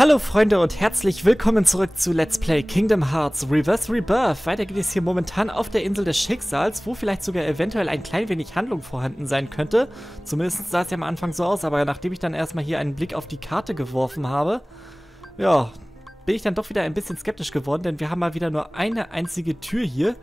Hallo Freunde und herzlich willkommen zurück zu Let's Play Kingdom Hearts Reverse Rebirth. Weiter geht es hier momentan auf der Insel des Schicksals, wo vielleicht sogar eventuell ein klein wenig Handlung vorhanden sein könnte. Zumindest sah es ja am Anfang so aus, aber nachdem ich dann erstmal hier einen Blick auf die Karte geworfen habe, ja, bin ich dann doch wieder ein bisschen skeptisch geworden, denn wir haben mal wieder nur eine einzige Tür hier,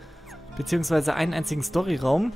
beziehungsweise einen einzigen Storyraum.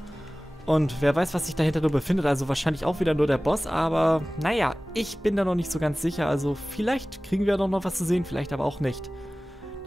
Und wer weiß, was sich dahinter nur befindet, also wahrscheinlich auch wieder nur der Boss, aber naja, ich bin da noch nicht so ganz sicher, also vielleicht kriegen wir doch noch was zu sehen, vielleicht aber auch nicht.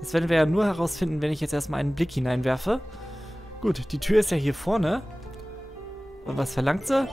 Das werden wir ja nur herausfinden, wenn ich jetzt erstmal einen Blick hineinwerfe. Gut, die Tür ist ja hier vorne. Und was verlangt sie?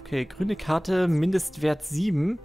Okay, grüne Karte, Mindestwert 7.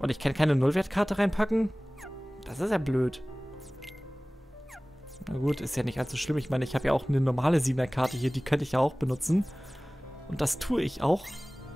Und ich kann keine Nullwertkarte reinpacken? Das ist ja blöd. Na gut, ist ja nicht allzu schlimm. Ich meine, ich habe ja auch eine normale 7er-Karte hier. Die könnte ich ja auch benutzen. Und das tue ich auch.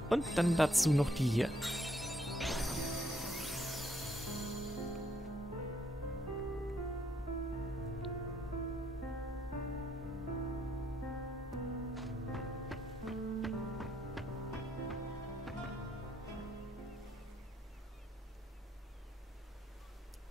Und dann dazu noch die hier.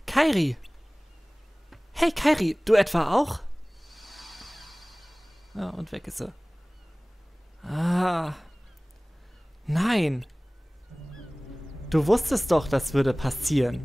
Kairi! Hey Kairi, du etwa auch? Ja, und weg ist sie. Ah. Nein. Du wusstest doch, das würde passieren.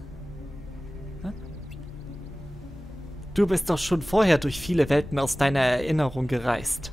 Du bist doch schon vorher durch viele Welten aus deiner Erinnerung gereist.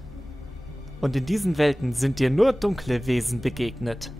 Und in diesen Welten sind dir nur dunkle Wesen begegnet.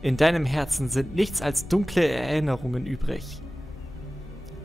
In deinem Herzen sind nichts als dunkle Erinnerungen übrig.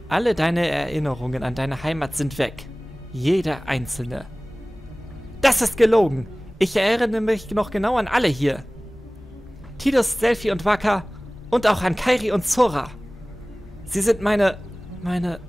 Alle deine Erinnerungen an deine Heimat sind weg. Jeder einzelne. Das ist gelogen. Ich erinnere mich noch genau an alle hier. Tidus, Selfie und Waka und auch an Kairi und Zora. Sie sind meine... meine...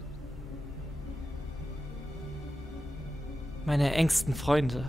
meine engsten Freunde.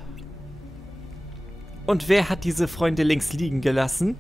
Und wer hat diese Freunde links liegen gelassen?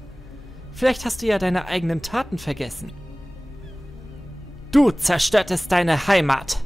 Vielleicht hast du ja deine eigenen Taten vergessen. Du zerstörtest deine Heimat.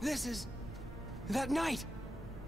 This is... that night!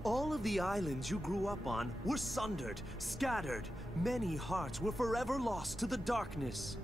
All of the islands you grew up on were sundered, scattered. Many hearts were forever lost to the darkness.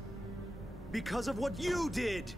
Because of what you did!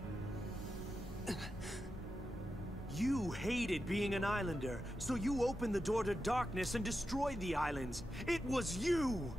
You hated being an islander, so you opened the door to darkness and destroyed the islands. It was you!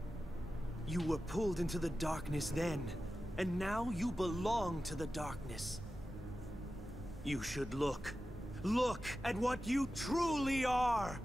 You were pulled into the darkness then, and now you belong to the darkness. You should look. Look at what you truly are!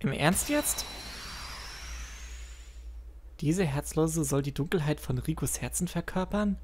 Im Ernst jetzt? Diese Herzlose soll die Dunkelheit von Rikos Herzen verkörpern?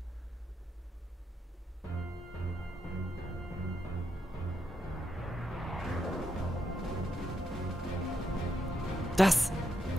Das,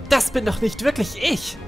das bin doch nicht wirklich ich!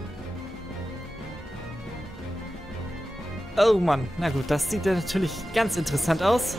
Oh Mann, na gut, das sieht ja natürlich ganz interessant aus.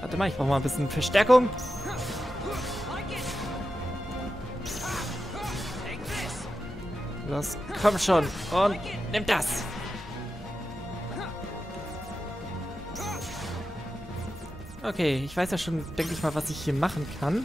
Warte mal, ich brauche mal ein bisschen Verstärkung. Los, komm schon. Und nimm das. Okay, ich weiß ja schon, denke ich mal, was ich hier machen kann.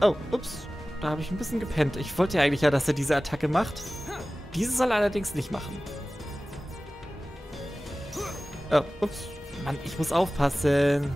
Oh, ups. Da habe ich ein bisschen gepennt. Ich wollte ja eigentlich ja, dass er diese Attacke macht. Diese soll er allerdings nicht machen. Oh, ups. Mann, ich muss aufpassen.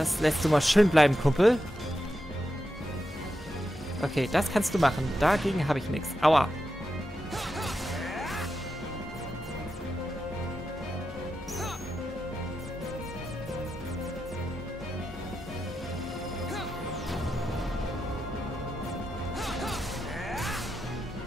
Das lässt du mal schön bleiben, Kumpel. Okay, das kannst du machen. Dagegen habe ich nichts. Aua.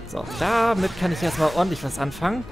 So, damit kann ich erstmal ordentlich was anfangen.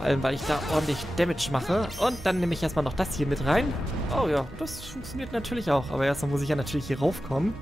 Vor allem, weil ich da ordentlich Damage mache. Und dann nehme ich erstmal noch das hier mit rein. Oh ja, das funktioniert natürlich auch. Aber erstmal muss ich ja natürlich hier raufkommen.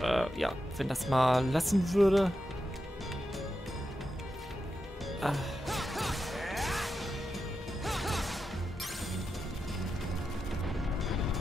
Äh, ja, wenn das mal lassen würde. Ah.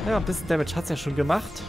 Ja, ein bisschen Damage hat es ja schon gemacht.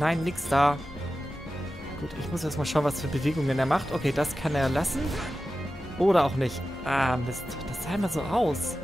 Nein, nix da. Gut, ich muss erstmal schauen, was für Bewegungen er macht. Okay, das kann er lassen. Oder auch nicht. Ah, Mist. Das sah immer so aus.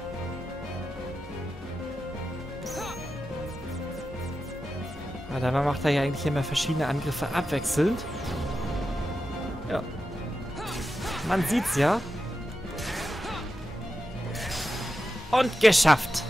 Aber dabei macht er ja eigentlich immer verschiedene Angriffe abwechselnd. Ja. Man sieht's ja. Und geschafft.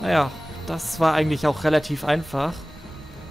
Naja, das war eigentlich auch relativ einfach.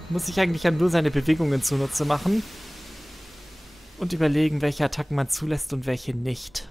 Muss ich eigentlich ja nur seine Bewegungen zunutze machen. Und überlegen, welche Attacken man zulässt und welche nicht.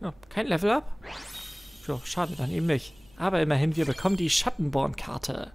Ja, kein Level-Up? Ja, schade, dann eben nicht. Aber immerhin, wir bekommen die Schattenborn-Karte.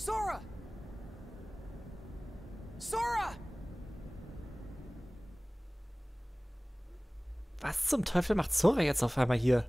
Sora! Sora! Was zum Teufel macht Sora jetzt auf einmal hier?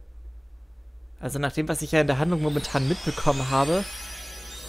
Also nach dem, was ich ja in der Handlung momentan mitbekommen habe,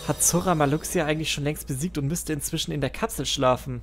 hat Sora Maluxia eigentlich schon längst besiegt und müsste inzwischen in der Kapsel schlafen.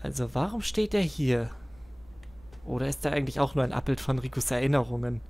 Also warum steht er hier? Oder ist er eigentlich auch nur ein Abbild von Rikus Erinnerungen?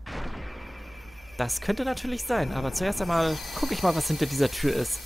Das könnte natürlich sein, aber zuerst einmal gucke ich mal, was hinter dieser Tür ist.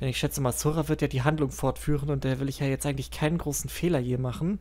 Denn ich schätze mal, Sora wird ja die Handlung fortführen und da will ich ja jetzt eigentlich keinen großen Fehler hier machen.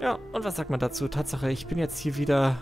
Ja, und was sagt man dazu? Tatsache, ich bin jetzt hier wieder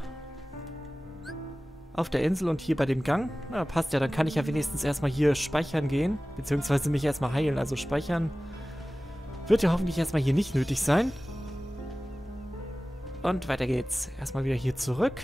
auf der Insel und hier bei dem Gang. Na, passt ja, dann kann ich ja wenigstens erstmal hier speichern gehen, beziehungsweise mich erstmal heilen. Also speichern wird ja hoffentlich erstmal hier nicht nötig sein. Und weiter geht's. Erstmal wieder hier zurück.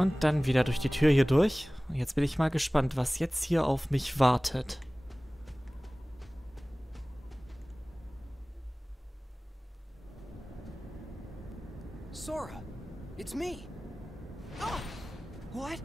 Und dann wieder durch die Tür hier durch. Und jetzt bin ich mal gespannt, was jetzt hier auf mich wartet. Sora, it's me. Oh, what?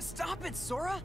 Stop it, Sora!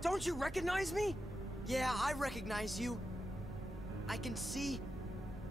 Don't you recognize me? Yeah, I recognize you. I can see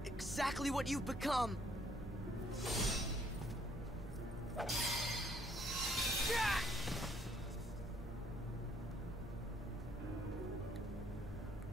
exactly what you've become.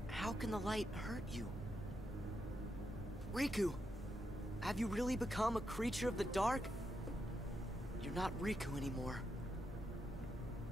How can the light hurt you? Riku, have you really become a creature of the dark? You're not Riku anymore.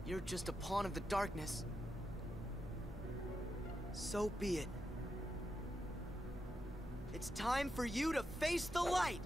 You're just a pawn of the darkness. So be it. It's time for you to face the light!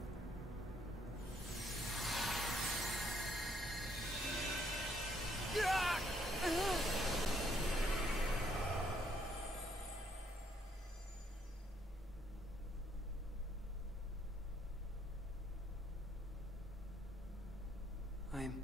I'm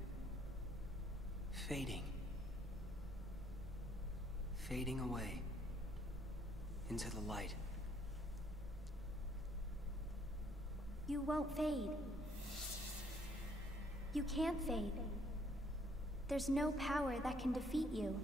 fading. Fading away into the light. You won't fade. You can't fade. There's no power that can defeat you.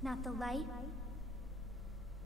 Not the light,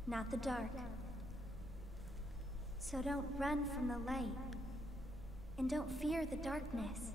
not the dark. So don't run from the light. And don't fear the darkness.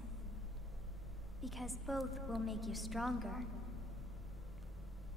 Because both will make you stronger.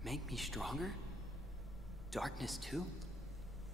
Make me stronger? Darkness too?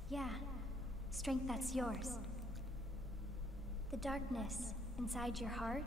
Yeah, strength that's yours. The darkness inside your heart,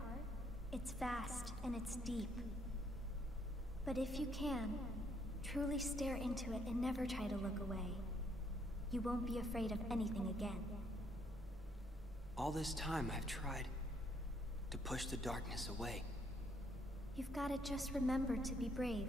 it's vast and it's deep. But if you can, truly stare into it and never try to look away, you won't be afraid of anything again. All this time I've tried to push the darkness away. You've got to just remember to be brave.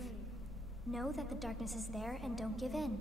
Know that the darkness is there and don't give in.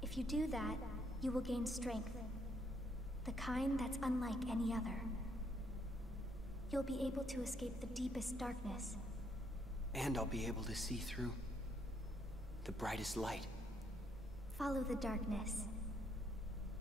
If you do that, you will gain strength. The kind that's unlike any other. You'll be able to escape the deepest darkness. And I'll be able to see through the brightest light. Follow the darkness.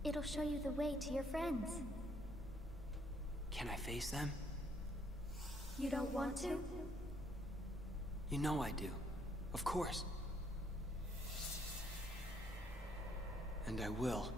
It'll show you the way to your friends. Can I face them? You don't want to? You know I do. Of course. And I will.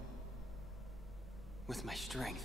With my strength.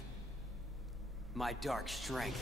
My dark strength.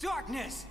Darkness!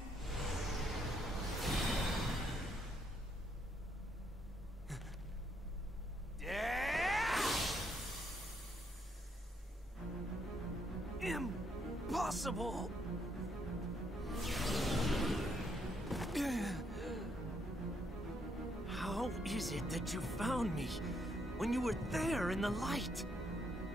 You were there in the light?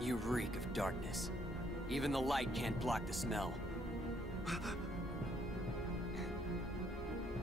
You reek of darkness. Even the light can't block the smell.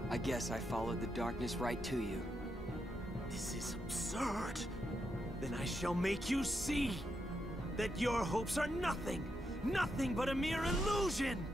I guess I followed the darkness right to you. This is absurd. Then I shall make you see that your hopes are nothing, nothing but a mere illusion.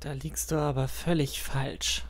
Da liegst du aber völlig falsch.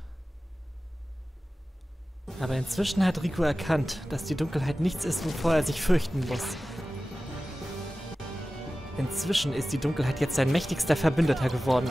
Aber inzwischen hat Rico erkannt, dass die Dunkelheit nichts ist, wovor er sich fürchten muss. Inzwischen ist die Dunkelheit jetzt sein mächtigster Verbündeter geworden.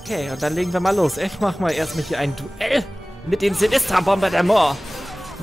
Okay, und dann legen wir mal los. Ich mach mal erstmal hier ein Duell mit dem Sinistra-Bomber der Moor.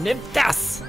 Nimm das!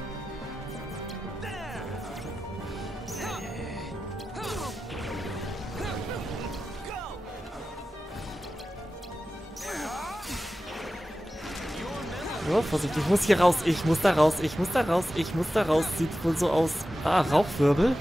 Vorsicht, ich muss hier raus, ich muss da raus, ich muss da raus, ich muss da raus. Sieht wohl so aus. Ah, Rauchwirbel.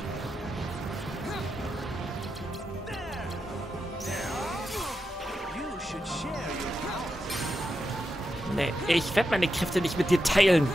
Nee, ich werde meine Kräfte nicht mit dir teilen.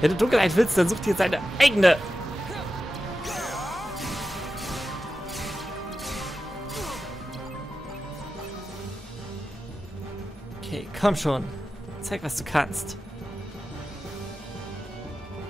Wenn du Dunkelheit willst, dann such dir seine eigene. Okay, komm schon. Zeig, was du kannst.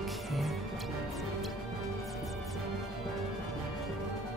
Okay.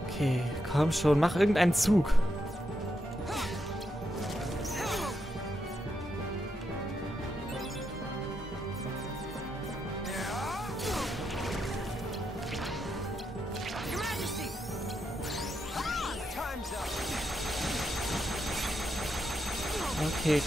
Okay, komm schon, mach irgendeinen Zug.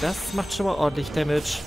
Das macht schon mal ordentlich Damage.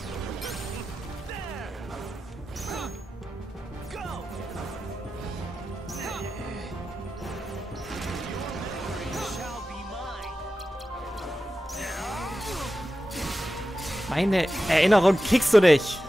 Meine Erinnerung kriegst du nicht.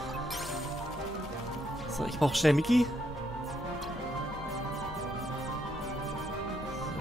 So, ich brauche schnell Mickey.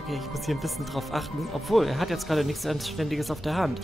Okay, ich muss hier ein bisschen drauf achten. Obwohl, er hat jetzt gerade nichts Anständiges auf der Hand.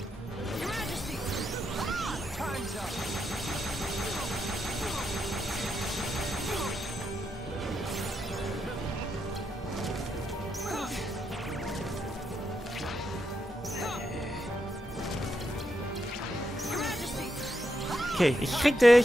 Okay, ich krieg dich.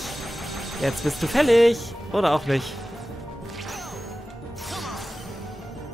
Jetzt bist du fällig. Oder auch nicht.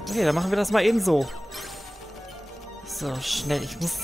Okay, dann machen wir das mal eben so. So, schnell. Ich muss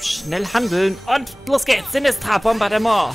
schnell handeln. Und los geht's. Sinistra Bombardement.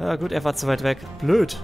Ja gut, er war zu weit weg. Blöd.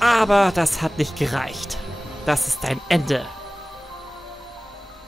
Aber das hat nicht gereicht. Das ist dein Ende.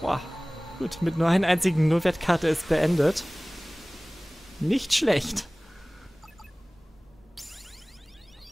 Boah. Gut, mit nur einer einzigen Nullwertkarte ist beendet. Nicht schlecht.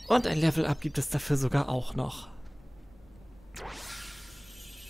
Und ein Level-Up gibt es dafür sogar auch noch.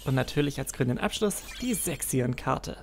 Und natürlich als grünen Abschluss die Sexion-Karte.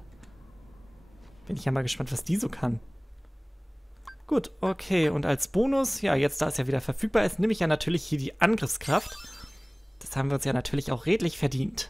Bin ich ja mal gespannt, was die so kann. Gut, okay. Und als Bonus, ja, jetzt da es ja wieder verfügbar ist, nehme ich ja natürlich hier die Angriffskraft. Das haben wir uns ja natürlich auch redlich verdient.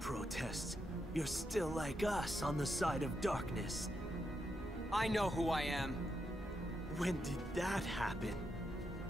Protests, you're still like us on the side of darkness. I know who I am. When did that happen?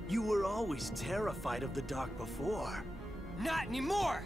You were always terrified of the dark before. Not anymore!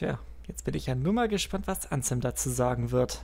Tja, jetzt bin ich ja nur mal gespannt, was Ansem dazu sagen wird.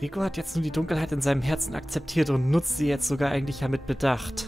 Rico hat jetzt nur die Dunkelheit in seinem Herzen akzeptiert und nutzt sie jetzt sogar eigentlich ja mit Bedacht.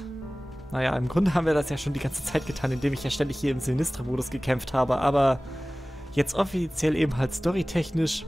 Naja, im Grunde haben wir das ja schon die ganze Zeit getan, indem ich ja ständig hier im Sinistra-Modus gekämpft habe, aber jetzt offiziell eben halt storytechnisch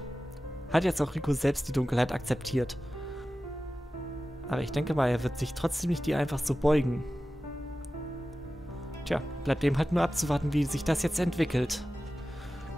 hat jetzt auch Rico selbst die Dunkelheit akzeptiert. Aber ich denke mal, er wird sich trotzdem nicht die einfach so beugen. Tja, bleibt eben halt nur abzuwarten, wie sich das jetzt entwickelt.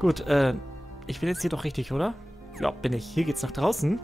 Gut, äh, ich bin jetzt hier doch richtig, oder? Ja, bin ich. Hier geht's nach draußen.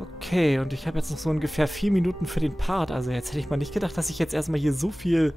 Okay, und ich habe jetzt noch so ungefähr vier Minuten für den Part. Also jetzt hätte ich mal nicht gedacht, dass ich jetzt erstmal hier so viel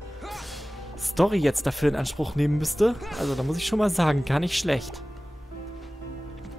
Story jetzt dafür in Anspruch nehmen müsste. Also da muss ich schon mal sagen, gar nicht schlecht.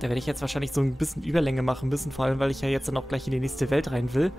Da werde ich jetzt wahrscheinlich so ein bisschen Überlänge machen müssen, vor allem weil ich ja jetzt dann auch gleich in die nächste Welt rein will.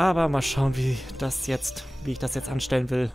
Aber mal schauen, wie das jetzt, wie ich das jetzt anstellen will.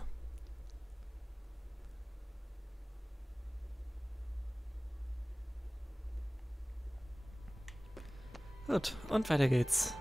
Gut, und weiter geht's.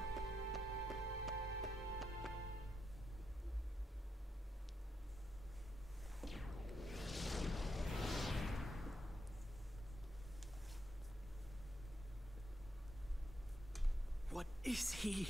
What is he?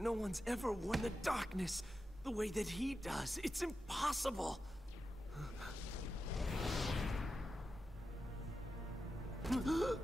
No one's ever worn the darkness the way that he does. It's impossible.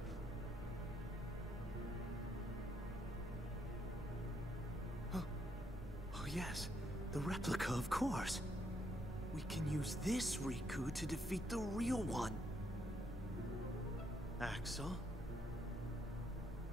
Oh yes, the replica, of course. We can use this Riku to defeat the real one. Axel?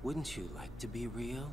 Wouldn't you like to be real?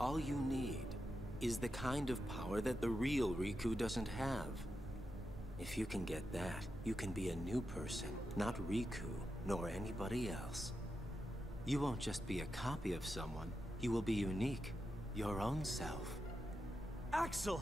All you need is the kind of power that the real Riku doesn't have. If you can get that, you can be a new person, not Riku, nor anybody else. You won't just be a copy of someone, you will be unique, your own self. Axel!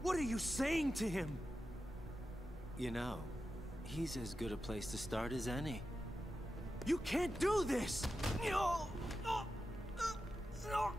What are you saying to him? You know, he's as good a place to start as any. You can't do this! No! No! No!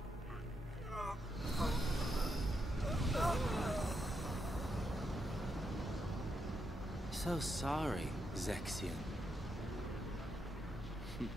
So sorry, Zexion.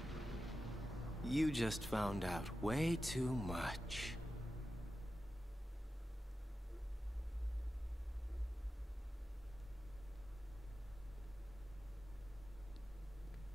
you just found out way too much.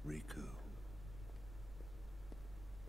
Riku.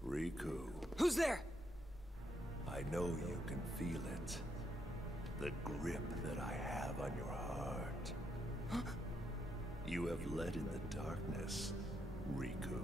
Riku. Who's there? You have led in the darkness, Riku.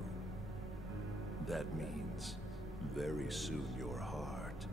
That means very soon your heart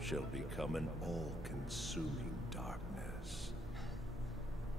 shall become an all-consuming darkness.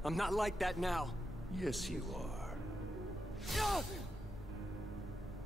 I'm not like that now. Yes, you are.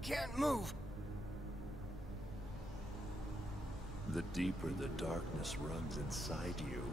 Can't move. The deeper the darkness runs inside you,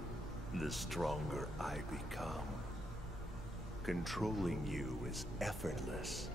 the stronger I become. Controlling you is effortless.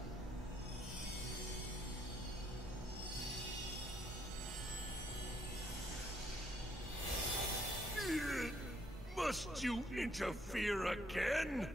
Must you interfere again?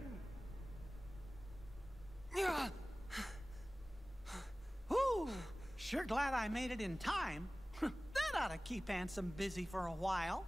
Ooh, sure glad I made it in time. that ought to keep Ansem busy for a while.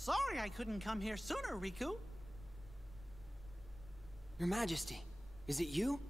Sorry I couldn't come here sooner, Riku. Your Majesty, is it you?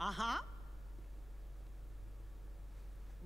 Uh-huh.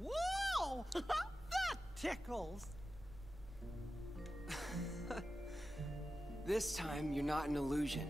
Whoa! that tickles! This time, you're not an illusion.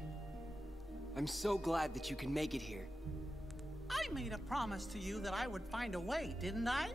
I'm so glad that you can make it here. I I made a promise to you that I would find a way, didn't I?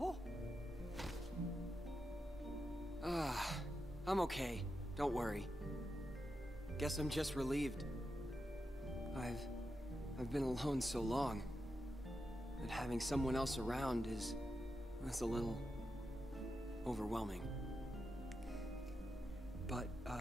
Oh, Ah, I'm okay. Don't worry. Guess I'm just relieved. I've... I've been alone so long. That having someone else around is... is a little... overwhelming. But, uh,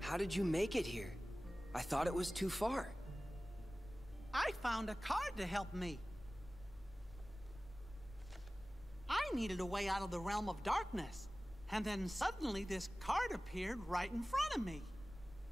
how did you make it here? I thought it was too far. I found a card to help me. I needed a way out of the realm of darkness. And then suddenly this card appeared right in front of me.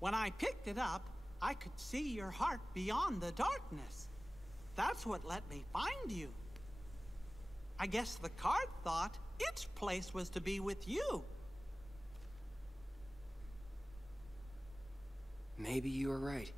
When I picked it up, I could see your heart beyond the darkness. That's what let me find you. I guess the card thought its place was to be with you. Maybe you were right.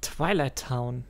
Twilight Town.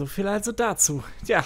So viel also dazu. Ja,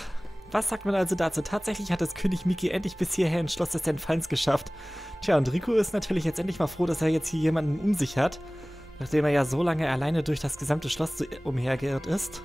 was sagt man also dazu? Tatsächlich hat es König Miki endlich bis hierher ins Schloss des Entfallens geschafft. Tja, und Rico ist natürlich jetzt endlich mal froh, dass er jetzt hier jemanden um sich hat. Nachdem er ja so lange alleine durch das gesamte Schloss umhergeirrt ist.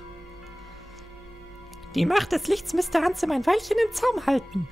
Die Macht des Lichts müsste Hanzim ein Weilchen im Zaum halten.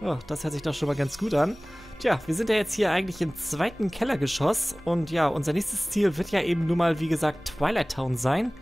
Oh, das hört sich doch schon mal ganz gut an. Tja, wir sind ja jetzt hier eigentlich im zweiten Kellergeschoss. Und ja, unser nächstes Ziel wird ja eben nur mal, wie gesagt, Twilight Town sein.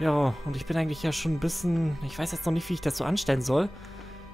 Ja, und ich bin eigentlich ja schon ein bisschen... Ich weiß jetzt noch nicht, wie ich das so anstellen soll.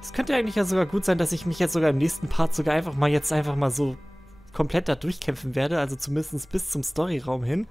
Es könnte eigentlich ja sogar gut sein, dass ich mich jetzt sogar im nächsten Part sogar einfach mal jetzt einfach mal so komplett da durchkämpfen werde. Also zumindest bis zum Storyraum hin.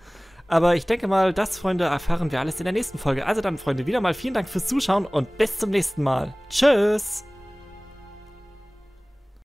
Aber ich denke mal, das, Freunde, erfahren wir alles in der nächsten Folge. Also dann, Freunde, wieder mal vielen Dank fürs Zuschauen und bis zum nächsten Mal. Tschüss!